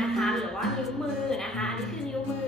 นะคะ หรือว่านิ้วมือนะคะ อันนี้คือนิ้วมือ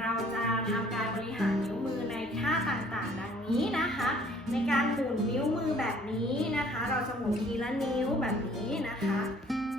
เราจะทำการบริหารนิ้วมือในท่าต่างๆ ดังนี้นะคะ ในการหมุนนิ้วมือแบบนี้นะคะ เราจะหมุนทีละนิ้วแบบนี้นะคะ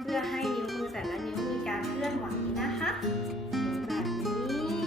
เพื่อให้นิ้วมือแต่ละนิ้วมีการเคลื่อนไหวนะคะหมุนแบบนี้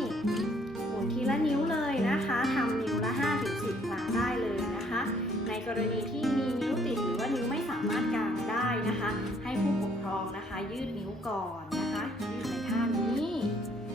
หมุนทีละนิ้วเลยนะคะทำนิ้วละ5ถึง10ครั้งได้เลยนะคะ ในกรณีที่มีนิ้วติดหรือว่านิ้วไม่สามารถกางได้นะคะ ให้ผู้ปกครองนะคะ ยืดนิ้วก่อนนะคะ ยืดในท่านี้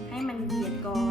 ให้มันเหยียดก่อ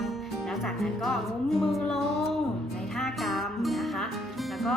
น แล้วจากนั้นก็งุ้มมือลงในท่ากำนะคะ แล้วก็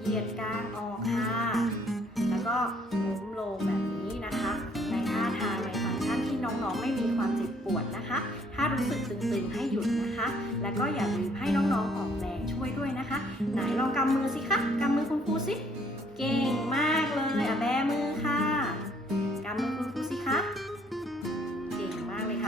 เหยียดกลางออกค่ะ แล้วก็งุ้มลงแบบนี้นะคะ ในท่าทางในฟังก์ชันที่น้องๆ ไม่มีความเจ็บปวดนะคะ ถ้ารู้สึกตึงๆให้หยุดนะคะ แล้วก็อย่าลืมให้น้องๆออกแรงช่วยด้วยนะคะ ไหนลองกำมือสิคะกำมือคุณครูสิ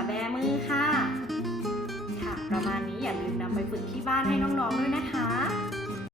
แบมือค่ะ ค่ะ ประมาณนี้อย่าลืมนำไปฝึกที่บ้านให้น้องๆด้วยนะคะ